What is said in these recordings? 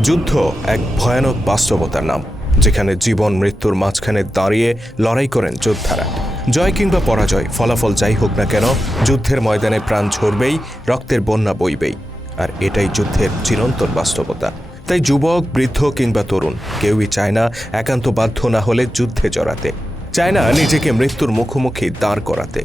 যুদ্ধ এক ভয়ানক বাস্তবতার নাম, যেখানে জীবন মৃত্যুর মাঝখানে দাঁড়িয়ে লড়াই করেন যোদ্ধারা। জয় কিংবা পরাজয়, ফলাফল যাই হোক না কেন, যুদ্ধের ময়দানে প্রাণ ঝরবেই, রক্তের বন্যা বইবেই। আর এটাই যুদ্ধের চিরন্তন বাস্তবতা। তাই যুবক, বৃদ্ধ কিংবা তরুণ, কেউই চায় না একান্ত বাধ্য না হলে যুদ্ধে জড়াতে। চায় না নিজেকে মৃত্যুর মুখোমুখি দাঁড় করাতে।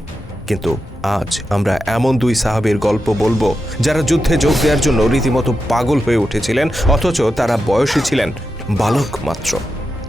কিন্তু আজ আমরা এমন দুই সাহাবের গল্প বলব যারা যুদ্ধে যোগ দেওয়ার জন্য রীতিমতো পাগল হয়ে উঠেছিলেন, অথচ তারা বয়সী ছিলেন বালক মাত্র।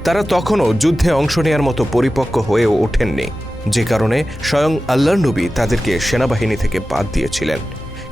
তারা তখনও যুদ্ধে অংশ নেওয়ার মতো পরিপক্ক হয়েও ওঠেননি, যে কারণে স্বয়ং আল্লাহ নবী তাদেরকে সেনাবাহিনী থেকে বাদ দিয়েছিলেন।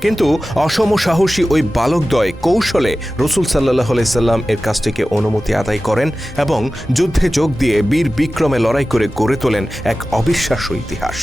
কিন্তু অসম সাহসী ওই বালকদ্বয় কৌশলে রসুল সাল্লাহ সাল্লাম এর কাছ থেকে অনুমতি আদায় করেন এবং যুদ্ধে যোগ দিয়ে বীর বিক্রমে লড়াই করে গড়ে তোলেন এক অবিশ্বাস্য ইতিহাস।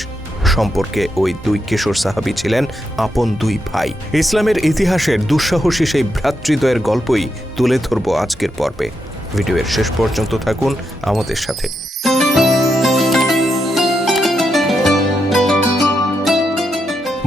সম্পর্কে ওই দুই কিশোর সাহাবি ছিলেন আপন দুই ভাই। ইসলামের ইতিহাসের দুঃসাহসী সেই ভ্রাতৃদ্বয়ের গল্পই তুলে ধরব আজকের পর্বে। ভিডিওর শেষ পর্যন্ত থাকুন আমাদের সাথে।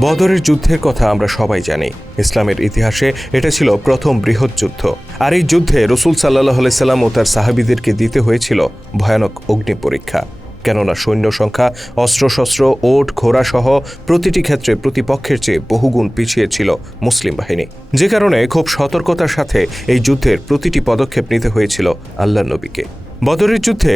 বদরের যুদ্ধের কথা আমরা সবাই জানি। ইসলামের ইতিহাসে এটা ছিল প্রথম বৃহৎ যুদ্ধ। আর এই যুদ্ধে রসুল সাল্লাহ সাল্লাম ও তার সাহাবিদেরকে দিতে হয়েছিল ভয়ানক অগ্নি পরীক্ষা। কেননা সৈন্য সংখ্যা, অস্ত্রশস্ত্র, ওট, ঘোড়া সহ প্রতিটি ক্ষেত্রে প্রতিপক্ষের চেয়ে বহুগুণ পিছিয়ে ছিল মুসলিম বাহিনী। যে কারণে খুব সতর্কতার সাথে এই যুদ্ধের প্রতিটি পদক্ষেপ নিতে হয়েছিল আল্লাহ নবীকে। বদরের যুদ্ধে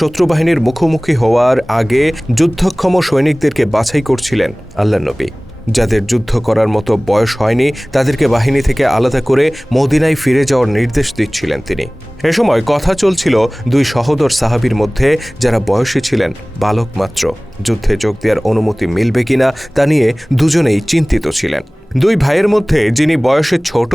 শত্রু বাহিনীর মুখোমুখি হওয়ার আগে যুদ্ধক্ষম সৈনিকদেরকে বাছাই করছিলেন আল্লাহ নবী। যাদের যুদ্ধ করার মতো বয়স হয়নি, তাদেরকে বাহিনী থেকে আলাদা করে মদিনায় ফিরে যাওয়ার নির্দেশ দিচ্ছিলেন তিনি। এ সময় কথা চলছিল দুই সহোদর সাহাবির মধ্যে, যারা বয়সী ছিলেন, বালক মাত্র। যুদ্ধে যোগ দেওয়ার অনুমতি মিলবে কিনা তা নিয়ে দুজনেই চিন্তিত ছিলেন। দুই ভাইয়ের মধ্যে যিনি বয়সে ছোট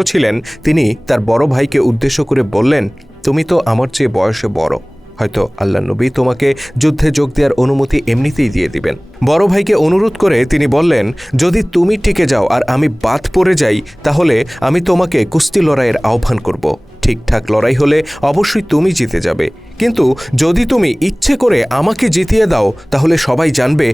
ছিলেন, তিনি তার বড় ভাইকে উদ্দেশ্য করে বললেন, তুমি তো আমার চেয়ে বয়সে বড়। হয়তো আল্লাহ নবী তোমাকে যুদ্ধে যোগ দেওয়ার অনুমতি এমনিতেই দিয়ে দিবেন। বড় ভাইকে অনুরোধ করে তিনি বললেন, যদি তুমি টিকে যাও আর আমি বাদ পড়ে যাই, তাহলে আমি তোমাকে কুস্তি লড়াইয়ের আহ্বান করব। ঠিকঠাক লড়াই হলে অবশ্যই তুমি জিতে যাবে। কিন্তু যদি তুমি ইচ্ছে করে আমাকে জিতিয়ে দাও, তাহলে সবাই জানবে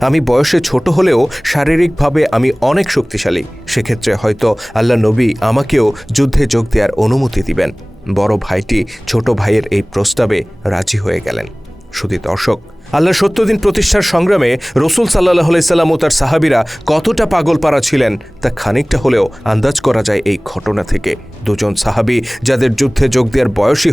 আমি বয়সে ছোট হলেও শারীরিকভাবে আমি অনেক শক্তিশালী। সেক্ষেত্রে হয়তো আল্লাহ নবী আমাকেও যুদ্ধে যোগ দেওয়ার অনুমতি দিবেন। বড় ভাইটি ছোট ভাইয়ের এই প্রস্তাবে রাজি হয়ে গেলেন। শুধু দর্শক আল্লাহ সত্যদিন প্রতিষ্ঠার সংগ্রামে রসুল সাল্লাহ সাল্লাম ও তার সাহাবিরা কতটা পাগল পাড়া ছিলেন, তা খানিকটা হলেও আন্দাজ করা যায় এই ঘটনা থেকে। দুজন সাহাবি যাদের যুদ্ধে যোগ দেওয়ার বয়সী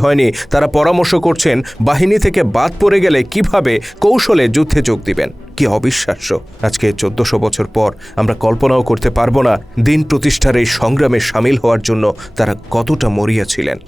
হয়নি, তারা পরামর্শ করছেন, বাহিনী থেকে বাদ পড়ে গেলে কীভাবে কৌশলে যুদ্ধে যোগ দিবেন? কি অবিশ্বাস্য। আজকে চোদ্দশো বছর পর আমরা কল্পনাও করতে পারব না, দিন প্রতিষ্ঠার এই সংগ্রামে সামিল হওয়ার জন্য তারা কতটা মরিয়া ছিলেন।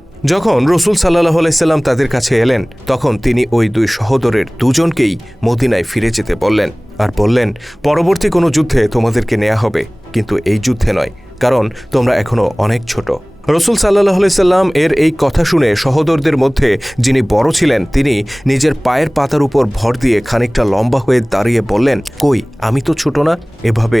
যখন রসুল সাল্লাহ আলাইসাল্লাম তাদের কাছে এলেন, তখন তিনি ওই দুই সহোদরের দুজনকেই মদিনায় ফিরে যেতে বললেন আর বললেন, পরবর্তী কোনো যুদ্ধে তোমাদেরকে নেওয়া হবে, কিন্তু এই যুদ্ধে নয়, কারণ তোমরা এখনও অনেক ছোট। রসুল সাল্লাহ সাল্লাম এর এই কথা শুনে সহোদরদের মধ্যে যিনি বড় ছিলেন, তিনি নিজের পায়ের পাতার উপর ভর দিয়ে খানিকটা লম্বা হয়ে দাঁড়িয়ে বললেন, কই, আমি তো ছোট না? এভাবে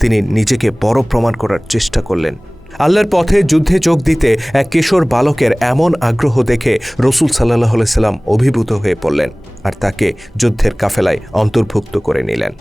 তিনি নিজেকে বড় প্রমাণ করার চেষ্টা করলেন। আল্লাহর পথে যুদ্ধে যোগ দিতে এক কিশোর বালকের এমন আগ্রহ দেখে রসুল সাল্লাহ সাল্লাম অভিভূত হয়ে পড়লেন আর তাকে যুদ্ধের কাফেলায় অন্তর্ভুক্ত করে নিলেন।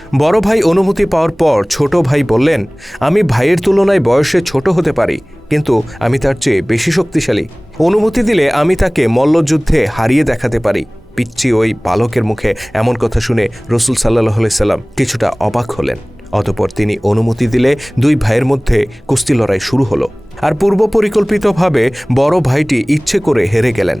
বড় ভাই অনুমতি পাওয়ার পর ছোট ভাই বললেন, আমি ভাইয়ের তুলনায় বয়সে ছোট হতে পারি, কিন্তু আমি তার চেয়ে বেশি শক্তিশালী। অনুমতি দিলে আমি তাকে মল্লযুদ্ধে হারিয়ে দেখাতে পারি। পিচ্ছি ওই বালকের মুখে এমন কথা শুনে রসুল সাল্লাহ সাল্লাম কিছুটা অবাক হলেন। অতপর তিনি অনুমতি দিলে দুই ভাইয়ের মধ্যে কুস্তি লড়াই শুরু হলো। আর পূর্ব পরিকল্পিতভাবে বড় ভাইটি ইচ্ছে করে হেরে গেলেন।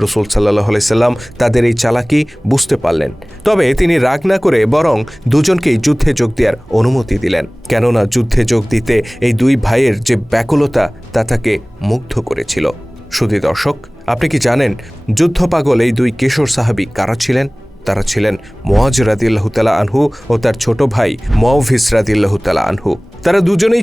রসুল সাল্লাহ সাল্লাম তাদের এই চালাকি বুঝতে পারলেন। তবে তিনি রাগ না করে বরং দুজনকেই যুদ্ধে যোগ দেওয়ার অনুমতি দিলেন। কেননা যুদ্ধে যোগ দিতে এই দুই ভাইয়ের যে ব্যাকুলতা, তা তাকে মুগ্ধ করেছিল। শুধু দর্শক, আপনি কি জানেন যুদ্ধ পাগল এই দুই কিশোর সাহাবি কারা ছিলেন? তারা ছিলেন মোয়াজ রাদিল্লাহ তালা আনহু ও তার ছোট ভাই মওভিস রাদিল্লাহ তালা আনহু। তারা দুজনেই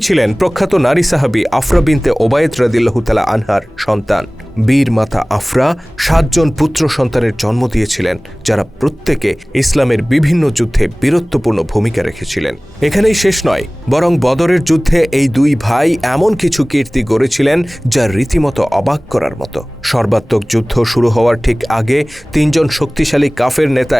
ছিলেন প্রখ্যাত নারী সাহাবি আফরা বিনতে ওবায়েত রাদিল্লাহ তালা আনহার সন্তান। বীর মাতা আফরা সাতজন পুত্র সন্তানের জন্ম দিয়েছিলেন, যারা প্রত্যেকে ইসলামের বিভিন্ন যুদ্ধে বীরত্বপূর্ণ ভূমিকা রেখেছিলেন। এখানেই শেষ নয়, বরং বদরের যুদ্ধে এই দুই ভাই এমন কিছু কীর্তি গড়েছিলেন, যা রীতিমতো অবাক করার মতো। সর্বাত্মক যুদ্ধ শুরু হওয়ার ঠিক আগে তিনজন শক্তিশালী কাফের নেতা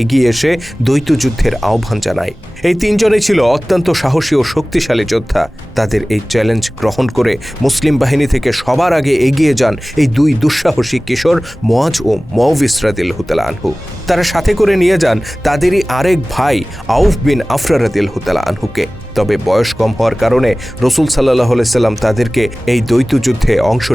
এগিয়ে এসে দ্বৈত যুদ্ধের আহ্বান জানায়। এই তিনজনই ছিল অত্যন্ত সাহসী ও শক্তিশালী যোদ্ধা। তাদের এই চ্যালেঞ্জ গ্রহণ করে মুসলিম বাহিনী থেকে সবার আগে এগিয়ে যান এই দুই দুই দুঃসাহসী কিশোর মোয়াজ ও মৌভিস দিল তালা আনহু তারা সাথে করে নিয়ে যান তাদেরই আরেক ভাই আউফ বিন আফরারাদিল রাদিল্লাহু তালা আনহুকে তবে বয়স কম হওয়ার কারণে রসুল সাল্লাহ সাল্লাম তাদেরকে এই দ্বৈত যুদ্ধে অংশ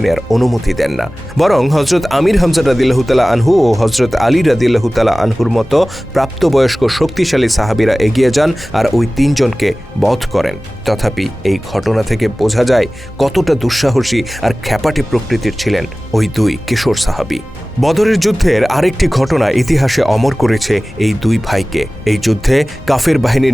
নেওয়ার অনুমতি দেন না। বরং হজরত আমির হামজা রাদিল্লাহুতালা আনহু ও হজরত আলী রাদিল্লাহুতালা আনহুর মতো প্রাপ্তবয়স্ক শক্তিশালী সাহাবিরা এগিয়ে যান আর ওই তিনজনকে বধ করেন। তথাপি এই ঘটনা থেকে বোঝা যায় কতটা দুঃসাহসী আর খ্যাপাটি প্রকৃতির ছিলেন ওই দুই কিশোর সাহাবি। বদরের যুদ্ধের আরেকটি ঘটনা ইতিহাসে অমর করেছে এই দুই ভাইকে। এই যুদ্ধে কাফের বাহিনীর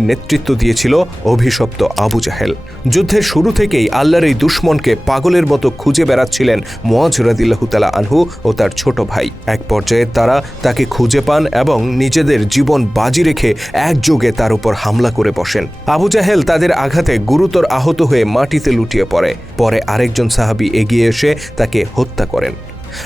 নেতৃত্ব দিয়েছিল অভিশপ্ত আবু জাহেল। যুদ্ধের শুরু থেকেই আল্লাহর এই দুশ্মনকে পাগলের মতো খুঁজে বেড়াচ্ছিলেন মোয়াজ রাদিল্লাহুতালা আনহু ও তার ছোট ভাই। এক পর্যায়ে তারা তাকে খুঁজে পান এবং নিজেদের জীবন বাজি রেখে একযোগে তার উপর হামলা করে বসেন। আবু জাহেল তাদের আঘাতে গুরুতর আহত হয়ে মাটিতে লুটিয়ে পড়ে। পরে আরেকজন সাহাবি এগিয়ে এসে তাকে হত্যা করেন।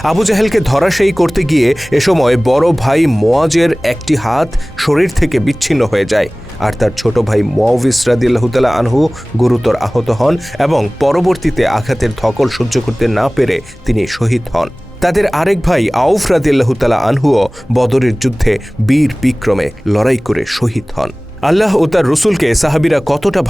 আবু জাহেলকে ধরাশায়ী করতে গিয়ে এ সময় বড় ভাই মোয়াজের একটি হাত শরীর থেকে বিচ্ছিন্ন হয়ে যায়। আর তার ছোট ভাই মোয়াবিস রাদিল্লাহুতালা আনহু গুরুতর আহত হন এবং পরবর্তীতে আঘাতের ধকল সহ্য করতে না পেরে তিনি শহীদ হন। তাদের আরেক ভাই আউফ রাদিল্লাহুতালা আনহুও বদরের যুদ্ধে বীর বিক্রমে লড়াই করে শহীদ হন। আল্লাহ ও তার রসুলকে সাহাবিরা কতটা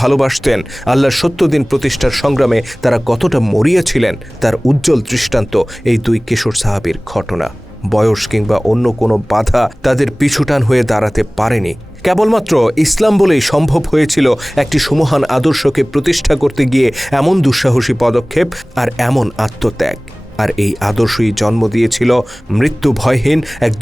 ভালোবাসতেন, আল্লাহর সত্যদিন প্রতিষ্ঠার সংগ্রামে তারা কতটা মরিয়া ছিলেন তার উজ্জ্বল দৃষ্টান্ত, এই দুই কিশোর সাহাবির ঘটনা। বয়স কিংবা অন্য কোনো বাধা তাদের পিছুটান হয়ে দাঁড়াতে পারেনি। কেবলমাত্র ইসলাম বলেই সম্ভব হয়েছিল একটি সুমহান আদর্শকে প্রতিষ্ঠা করতে গিয়ে এমন দুঃসাহসী পদক্ষেপ আর এমন আত্মত্যাগ। আর এই আদর্শই জন্ম দিয়েছিল মৃত্যু ভয়হীন এক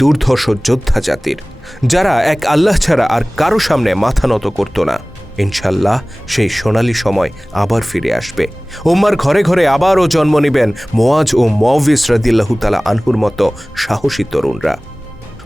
দুর্ধর্ষ যোদ্ধা জাতির। যারা এক আল্লাহ ছাড়া আর কারও সামনে মাথা নত করত না। ইনশাল্লাহ সেই সোনালি সময় আবার ফিরে আসবে। উম্মার ঘরে ঘরে আবারও জন্ম নেবেন মোয়াজ ও মৌভিস রাদিল্লাহুতালা আনহুর মতো সাহসী তরুণরা।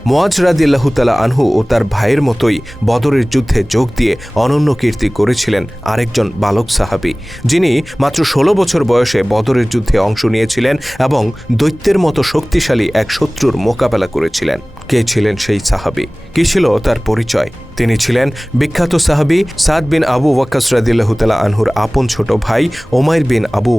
মোয়াজ রাদিল্লাহুতালা আনহু ও তার ভাইয়ের মতোই বদরের যুদ্ধে যোগ দিয়ে অনন্য কীর্তি করেছিলেন আরেকজন বালক সাহাবি। যিনি মাত্র ষোলো বছর বয়সে বদরের যুদ্ধে অংশ নিয়েছিলেন এবং দৈত্যের মতো শক্তিশালী এক শত্রুর মোকাবেলা করেছিলেন। কে ছিলেন সেই সাহাবি? কি ছিল তার পরিচয়? তিনি ছিলেন বিখ্যাত সাহাবি সাদ বিন আবু ওয়াক্কাস রাদিল্লাহুতালা আনহুর আপন ছোট ভাই ওমাইর বিন আবু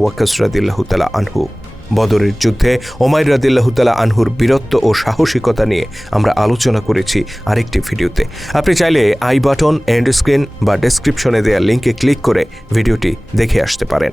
ওয়াক্কাস রাদিল্লাহুতালা আনহু। বদরের যুদ্ধে ওমাইর রাদিল্লাহতালা আনহুর বীরত্ব ও সাহসিকতা নিয়ে আমরা আলোচনা করেছি আরেকটি ভিডিওতে। আপনি চাইলে আই বাটন, এন্ড স্ক্রিন বা ডেসক্রিপশনে দেওয়া লিঙ্কে ক্লিক করে ভিডিওটি দেখে আসতে পারেন।